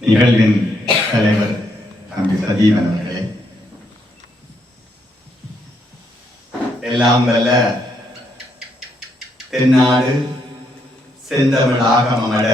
நிகழ்வின் தலைவர் தம்பி சஜீவன் அவர்களே. எல்லாம் வல்ல திருநாடு செந்தமிழாக மட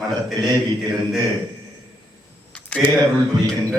மடத்திலே வீட்டிலிருந்து பேரருள் புரிகின்ற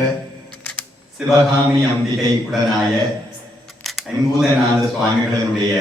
சிவகாமி அம்பிகை உடனாய ஐம்பூதநாத சுவாமிகளினுடைய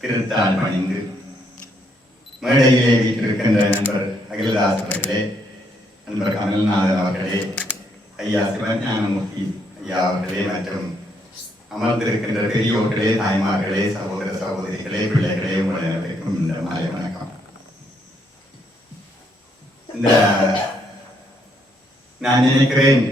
திருத்தாள் பணிந்து மேடையிலே வீட்டிருக்கின்ற நண்பர் அகிலதாஸ் அவர்களே. நண்பர் கமல்நாதன் அவர்களே ஐயா சிவஞானமூர்த்தி ஐயா அவர்களே மற்றும் அமர்ந்திருக்கின்ற பெரியோர்களே தாய்மார்களே சகோதர சகோதரிகளே பிள்ளைகளே உங்கள் அனைவருக்கும் இந்த மாலை வணக்கம் இந்த நான் நினைக்கிறேன்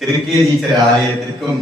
திருக்கேதீச்சர் ஆலயத்திற்கும்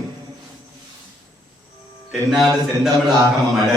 தென்னாடு செந்தமிழ் ஆகம மட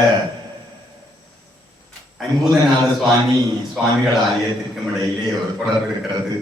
ஐம்பூதநாத சுவாமி சுவாமிகள் ஆலயத்திற்கும் இடையிலே ஒரு தொடர்பு இருக்கிறது.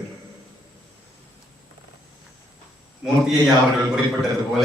மூர்த்தியை அவர்கள் குறிப்பிட்டது போல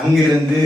அங்கிருந்து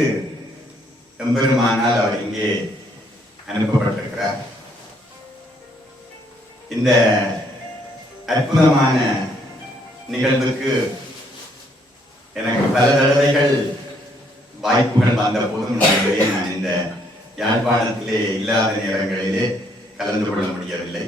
எம்பெருமானால் அவர் இங்கே அனுப்பப்பட்டிருக்கிறார். இந்த அற்புதமான நிகழ்வுக்கு எனக்கு பல தடவைகள் வாய்ப்புகள் வந்த போதும் நான் இந்த யாழ்ப்பாணத்திலே இல்லாத நேரங்களிலே கலந்து கொள்ள முடியவில்லை.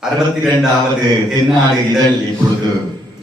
அறுபத்தி இரண்டாவது தென்னாடு இதழ் இப்பொழுது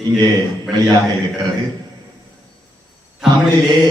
இங்கே வெளியாக இருக்கிறது. தமிழிலே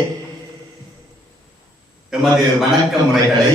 எமது வணக்க முறைகளை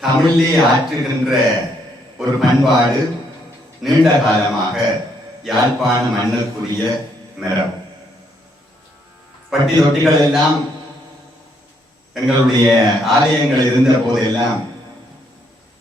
தமிழிலே ஆற்றுகின்ற ஒரு பண்பாடு நீண்ட காலமாக யாழ்ப்பாண மன்னருக்குரிய மரம். பட்டி தொட்டிகள் எல்லாம் எங்களுடைய ஆலயங்கள் இருந்த போதெல்லாம்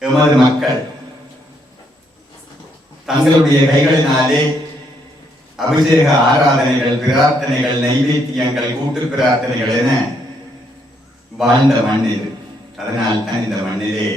எமது மக்கள் தங்களுடைய கைகளினாலே அபிஷேக ஆராதனைகள் பிரார்த்தனைகள் நைவேத்தியங்கள் கூட்டு பிரார்த்தனைகள் என வாழ்ந்த மண் இது அதனால் தான் இந்த மண்ணிலே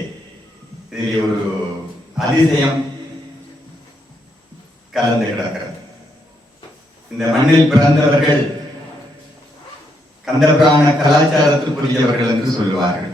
ஒரு அதிசயம் கலந்து கிடக்கிறது. இந்த மண்ணில் பிறந்தவர்கள் கந்தபுராண கலாச்சாரத்துக்குரியவர்கள் என்று சொல்லுவார்கள்.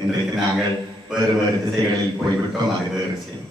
இன்றைக்கு நாங்கள் வேறு வேறு திசைகளில் போய்விட்டோம் அது வேறு விஷயம்.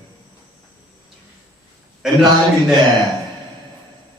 என்றாலும் இந்த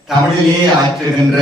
தமிழிலே ஆற்றுகின்ற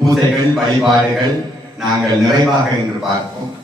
பூஜைகள் வழிபாடுகள் நாங்கள் நிறைவாக என்று பார்ப்போம்.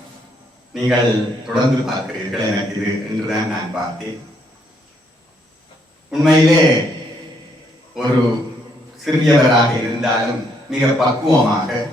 நீங்கள் தொடர்ந்து பார்க்கிறீர்கள் எனக்கு இது என்றுதான் நான் பார்த்தேன். உண்மையிலே ஒரு சிறியவராக இருந்தாலும் மிக பக்குவமாக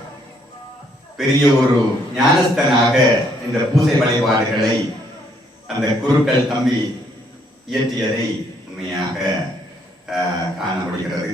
பெரிய ஒரு ஞானஸ்தனாக இந்த பூசை வழிபாடுகளை அந்த குருக்கள் தம்பி இயற்றியதை உண்மையாக காணப்படுகிறது. காண முடிகிறது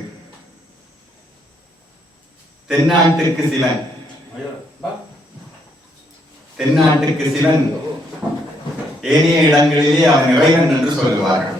தென்னாட்டிற்கு சிவன். தென்னாட்டிற்கு சிவன் ஏனைய இடங்களிலே அவன் இறைவன் என்று சொல்லுவார்கள்.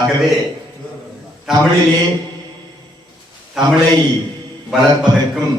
ஆகவே தமிழிலே தமிழை வளர்ப்பதற்கும்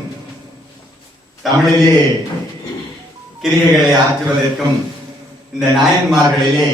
தமிழிலே கிரியைகளை ஆற்றுவதற்கும் இந்த நாயன்மார்களிலே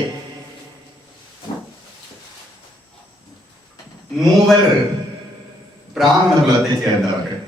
மூவர் பிராமண குலத்தை சேர்ந்தவர்கள்.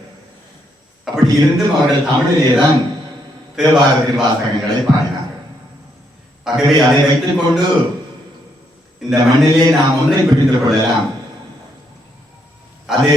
அப்படி இருந்தும் அவர்கள் தமிழிலே தான் தேவார திருவாசகங்களை பாடினார்கள். ஆகவே அதை வைத்துக் கொண்டு இந்த மண்ணிலே நாம் ஒன்றை பிடித்துக் கொள்ளலாம். அது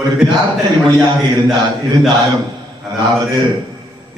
ஒரு பிரார்த்தனை மொழியாக இருந்தால் இருந்தாலும் அதாவது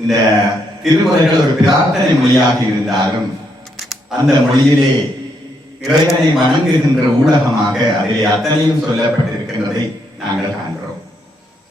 இந்த திருமுறைகள் ஒரு பிரார்த்தனை மொழியாக இருந்தாலும் அந்த மொழியிலே இறைவனை வணங்குகின்ற ஊடகமாக அதிலே அத்தனையும் சொல்லப்பட்டிருக்கின்றதை நாங்கள் காண்கிறோம்.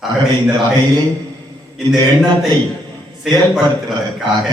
ஆகவே இந்த வகையிலே இந்த எண்ணத்தை செயல்படுத்துவதற்காக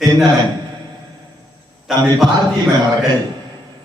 தென்னவன் தம்பி பார்த்திபன் அவர்கள்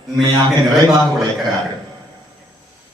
உண்மையாக நிறைவாக உழைக்கிறார்கள்.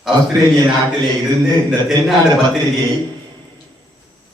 ஆஸ்திரேலிய நாட்டிலே இருந்து இந்த தென்னாடு பத்திரிகையை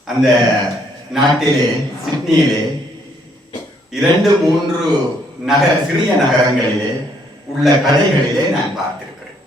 அந்த நாட்டிலே சிட்னியிலே இரண்டு மூன்று நகர சிறிய நகரங்களிலே உள்ள கடைகளிலே நான் பார்த்திருக்கிறேன்.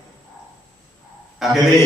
ஆகவே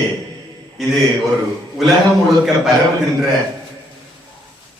இது ஒரு உலகம் முழுக்க பரவுகின்ற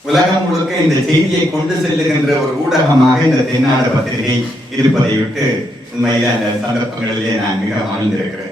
உலகம் முழுக்க இந்த செய்தியை கொண்டு செல்லுகின்ற ஒரு ஊடகமாக இந்த தென்னாடு பத்திரிகை இருப்பதை விட்டு உண்மையில அந்த சந்தர்ப்பங்களிலே நான் மிக வாழ்ந்திருக்கிறேன்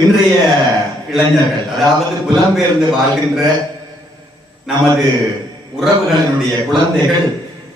இன்றைய இளைஞர்கள் அதாவது புலம்பெயர்ந்து வாழ்கின்ற நமது உறவுகளினுடைய குழந்தைகள்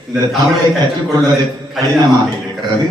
இந்த தமிழை கற்றுக்கொள்வது கடினமாக இருக்கிறது.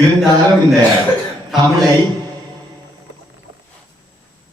இருந்தாலும் இந்த தமிழை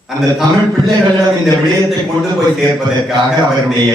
அந்த தமிழ் பிள்ளைகளிடம் இந்த விடயத்தை கொண்டு போய் சேர்ப்பதற்காக அவருடைய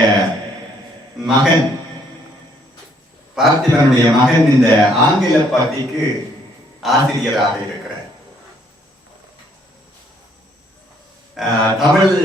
மகன் பார்த்திபனுடைய மகன் இந்த ஆங்கில பாட்டிக்கு ஆசிரியராக இருக்கிறார். தமிழ்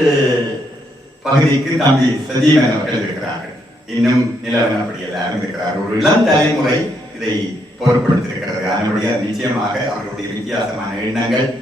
பகுதிக்கு தம்பி சஜீவன் அவர்கள் இருக்கிறார்கள். இன்னும் நிலவன் அப்படி ஒரு இளம் தலைமுறை இதை பொருட்படுத்தியிருக்கிறது. அதனுடைய நிச்சயமாக அவர்களுடைய வித்தியாசமான எண்ணங்கள்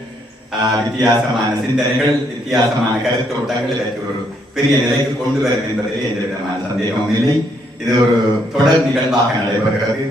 வித்தியாசமான சிந்தனைகள் வித்தியாசமான கருத்தோட்டங்கள் இதற்கு ஒரு பெரிய நிலைக்கு கொண்டு வரும் என்பதிலே எந்த விதமான சந்தேகமும் இல்லை. இது ஒரு தொடர் நிகழ்வாக நடைபெறுகிறது.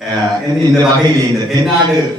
ஆஹ், இந்த- இந்த வகையிலே இந்த தென்னாடு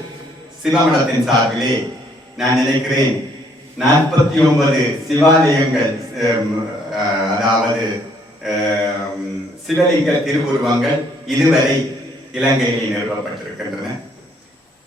சிவமடத்தின் சார்பிலே நான் நினைக்கிறேன் நாற்பத்தி ஒன்பது சிவாலயங்கள் ஆஹ், அதாவது சிவலிங்க திருவுருவங்கள் இதுவரை இலங்கையில் நிறுவப்பட்டிருக்கின்றன.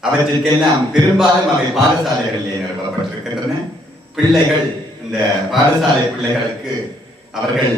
அவற்றிற்கெல்லாம் பெரும்பாலும் அவை பாடசாலைகளிலே நிறுவப்பட்டிருக்கின்றன. பிள்ளைகள் இந்த பாடசாலை பிள்ளைகளுக்கு அவர்கள்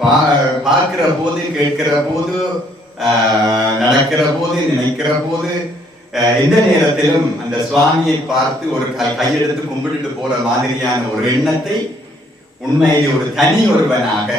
பா- பார்க்கிற போது கேட்கிற போது நடக்கிற போது நினைக்கிற போது எந்த நேரத்திலும் அந்த சுவாமியை பார்த்து ஒரு கையெடுத்து கும்பிட்டுட்டு போற மாதிரியான ஒரு எண்ணத்தை உண்மையிலே ஒரு தனி ஒருவனாக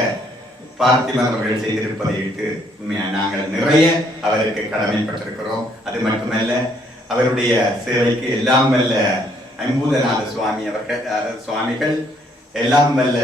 பார்த்திபன் அவர்கள் செய்திருப்பதை இட்டு உண்மையா நாங்கள் நிறைய அவருக்கு கடமைப்பட்டிருக்கிறோம். அது மட்டுமல்ல அவருடைய சேவைக்கு எல்லாம் வல்ல ஐம்பூதநாத சுவாமி அவர்கள் சுவாமிகள் எல்லாம் வல்ல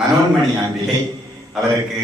மனோன்மணி அம்பிகை அவருக்கு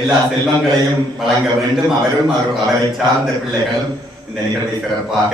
எல்லா செல்வங்களையும் வழங்க வேண்டும். அவரும் அவர் அவரை சார்ந்த பிள்ளைகளும் இந்த நிகழ்வை சிறப்பாக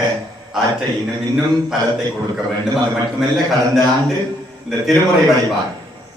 ஆற்ற இன்னும் இன்னும் பலத்தை கொடுக்க வேண்டும். அது மட்டுமல்ல கடந்த ஆண்டு இந்த திருமுறை வழிபாடு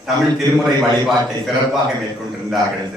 தமிழ் திருமுறை வழிபாட்டை சிறப்பாக மேற்கொண்டிருந்தார்கள்.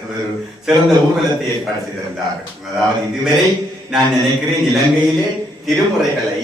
சிறந்த ஊர்வலத்தை ஏற்பாடு செய்திருந்தார்கள். அதாவது இதுவரை நான் நினைக்கிறேன் இலங்கையிலே திருமுறைகளை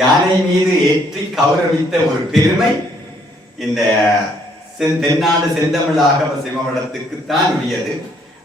யானை மீது ஏற்றி கௌரவித்த ஒரு பெருமை இந்த தென்னாடு செந்தமிழாக சிவமடத்துக்கு உரியது.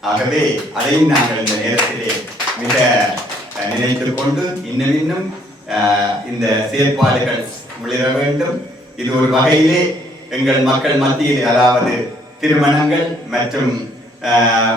ஆகவே அதையும் நாங்கள் இந்த நேரத்திலே மிக நினைத்து கொண்டு இன்னும் இன்னும் இந்த செயற்பாடுகள் மிளிர வேண்டும். இது ஒரு வகையிலே எங்கள் மக்கள் மத்தியில் அதாவது திருமணங்கள் மற்றும்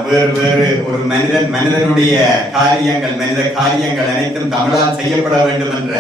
வேறு வேறு ஒரு மனிதன் மனிதனுடைய காரியங்கள் மனித காரியங்கள் அனைத்தும் தமிழால் செய்யப்பட வேண்டும் என்ற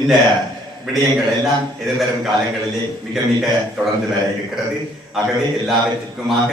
இந்த விடயங்கள் எல்லாம் எதிர்வரும் காலங்களிலே மிக மிக தொடர்ந்து வர இருக்கிறது. ஆகவே எல்லாவற்றிற்குமாக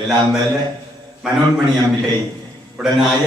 எல்லாம் வல்ல மனோன்மணி அம்பிகை உடனாய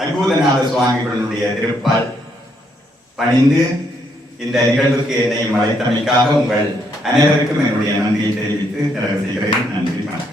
அற்புதநாத சுவாமிகளுடைய திருப்பால் பணிந்து இந்த நிகழ்வுக்கு என்னை அழைத்தமைக்காக உங்கள் அனைவருக்கும் என்னுடைய நன்றியை தெரிவித்து நிறைவு செய்கிறேன். நன்றி வணக்கம்.